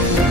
Bye.